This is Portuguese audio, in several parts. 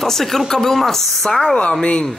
Tá secando o cabelo na sala, man.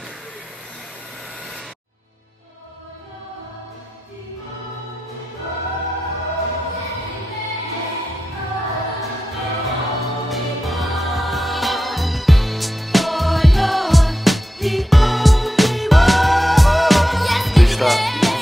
A gente tá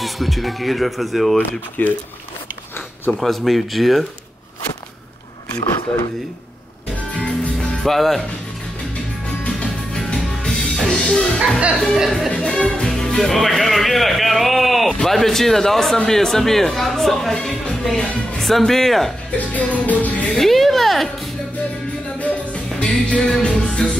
discutindo o que a gente vai fazer hoje, porque são quase meio-dia. Pica tá ali. Vai, vai. Fala, Carolina, Carol! Vai, Betina, dá uma sambinha, sambinha. Sa- Sambinha. Ih, moleque.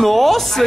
Nossa!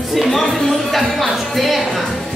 Esse monte de mundo tá com as pernas.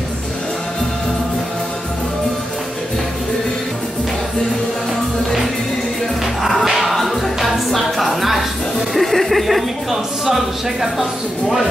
Eu me cansando, chega tá suando.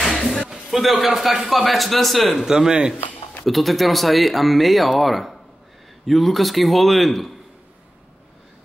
Fudeu, eu quero ficar aqui com a Beth dançando. Também. Eu tô tentando sair há meia hora e o Lucas fica enrolando.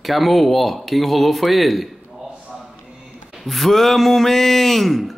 Que amor, ó, quem enrolou foi ele. Vamos, man!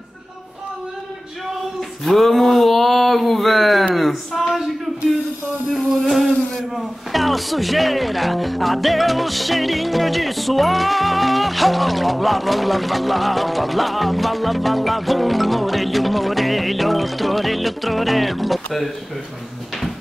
Vamos logo, velho! A sujeira, adeus cheirinho de suor. Lava, lava, lava, lava, lava, lava, um orelho, um orelho, outro orelho, outro orelho.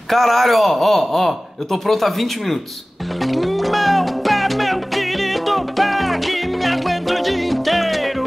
Caralho, ó, ó, ó, eu tô pronto há 20 minutos. Meu pé, meu querido pé, que me aguenta o dia inteiro.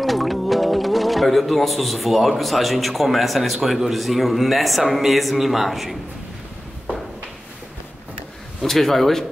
A maioria dos nossos vlogs a gente começa nesse corredorzinho, nessa mesma imagem. Onde que a gente vai hoje?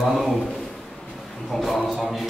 Lá no. Encontrar o nosso amigo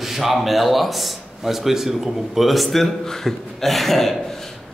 Jamelas, mais conhecido como Buster. É,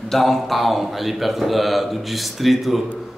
downtown, ali perto da- do distrito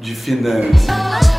de finanças.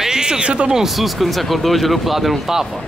Você, você tomou um susto quando você acordou hoje, olhou pro lado e não tava?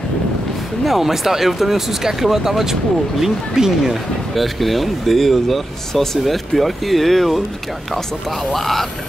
Não, mas tá- eu também assusto que a cama tava, tipo, limpinha. Eu acho que nem um deus, ó. Só se veste pior que eu, que a calça tá larga.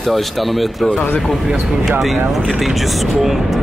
Então, a gente tá no metrô. Pra fazer comprinhas com Tem, janela. porque tem desconto.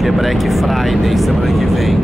Que é Black Friday semana que vem.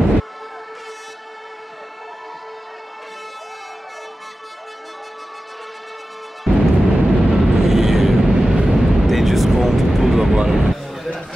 Agora.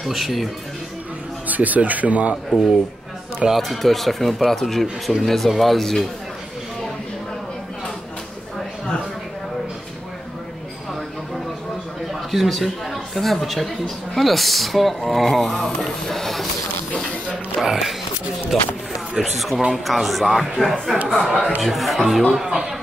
Tô cheio. Esqueceu de filmar o prato, então a gente tá filmando o prato de sobremesa vazio. Excuse me, sir. Can I have a check, please? Olha só. Ai, Então, eu preciso comprar um casaco de frio,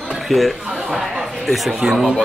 porque esse aqui não.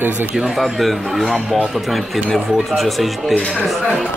Esse aqui não tá dando. E uma bota também, porque nevou outro dia eu saí de tênis.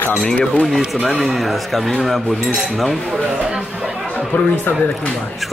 Caminho é bonito, né meninas? Caminho não é bonito, não? Vou pôr o Insta dele aqui embaixo.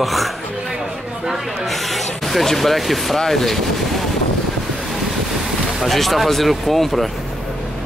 Fica de Black Friday. A gente tá fazendo compra.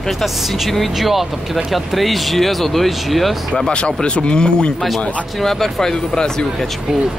A gente tá se sentindo um idiota, porque daqui a três dias ou dois dias. Vai baixar o preço muito Mas mais. tipo, aqui não é Black Friday do Brasil, que é tipo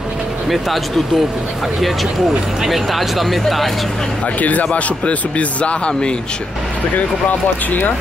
metade do dobro. Aqui é tipo metade da metade. Aqui eles abaixam o preço bizarramente. Tô querendo comprar uma botinha.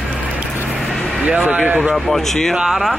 E ela Você quer é, comprar uma tipo, botinha? cara.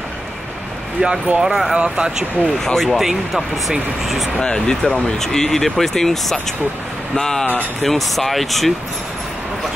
E agora ela tá tipo Razoável. 80% de desconto. É, literalmente. E, e depois tem um site, tipo, na, tem um site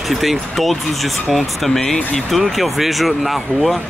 que tem todos os descontos também. E tudo que eu vejo na rua,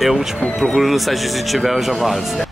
eu, tipo, procuro no site se tiver, eu já vazo.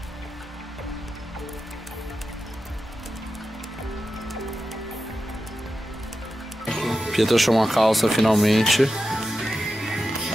Pietro achou uma calça finalmente.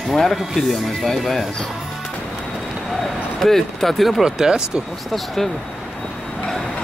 Não era o que eu queria, mas vai, vai essa. Pê, tá tendo protesto? Como você tá assustando?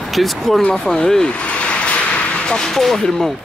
Aqueles cornos lá falando, ei, tá porra, irmão.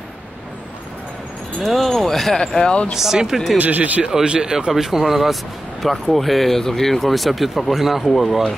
Não, é, é aula de Sempre tem. Hoje, a gente, hoje eu acabei de comprar um negócio pra correr. Eu tô querendo convencer o Pietro pra correr na rua agora.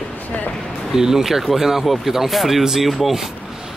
Ele não quer correr na rua porque tá um friozinho bom.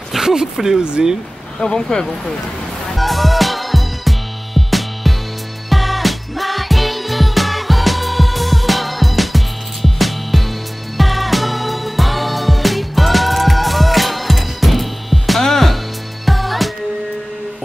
Tá um friozinho. Não, vamos correr, vamos correr.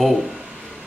Ou,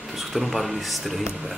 tô escutando um barulho estranho, velho.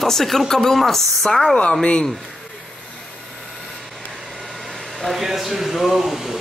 Tá secando o cabelo na sala, man. Pra quem assistiu o jogo, pô.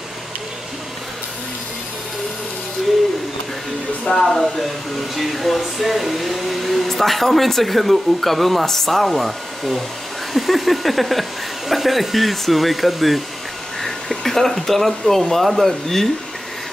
Gostava tanto de você. Você tá realmente secando o cabelo na sala? Olha isso, vem, cadê? O cara tá na tomada ali,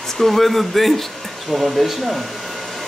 escovando o dente, Escovão dente não.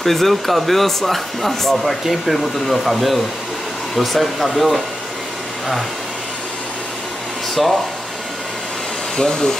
coisando o cabelo na sala. Ó, pra quem pergunta do meu cabelo, eu saio com o cabelo ah, só quando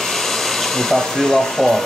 tipo, tá frio lá fora.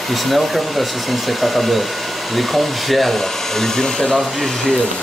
Porque senão o que acontece se você não secar o cabelo? Ele congela, ele vira um pedaço de gelo.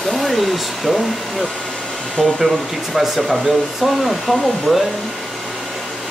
Então é isso. Então, meu, o povo pergunta o que, que você faz com seu cabelo. Só não, toma um banho.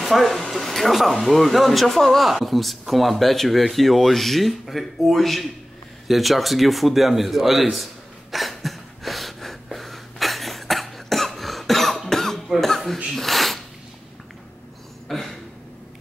Faz, Cala a boca. não, deixa eu falar. Como, se- como a Beth veio aqui hoje Hoje. e a gente já conseguiu fuder a mesa. Olha isso.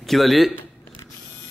Aquilo ali,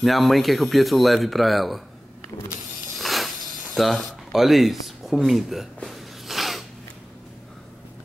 minha mãe quer que o Pietro leve pra ela. Tá? Olha isso, comida.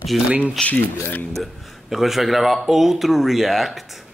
De lentilha ainda. Agora a gente vai gravar outro react.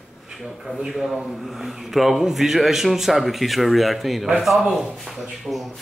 Acabou de gravar um vídeo. Pra algum vídeo, a gente não sabe o que a gente vai react ainda. Mas Mas, tá bom. Tá tipo.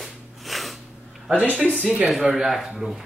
A gente tem sim que a gente vai react, bro.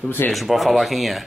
tipo assim, a gente não pode falar quem é.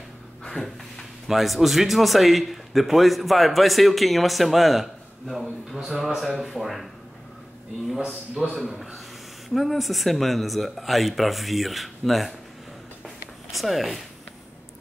Mas os vídeos vão sair depois. Vai, vai sair o quê? Em uma semana? Não, uma semana vai sair do Foreign. Em umas duas semanas. Mas nessas semanas aí pra vir, né? Sai aí.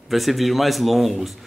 Vai ser vídeos mais longos.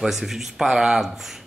Vai ser vídeos parados.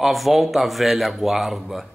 A volta à velha guarda.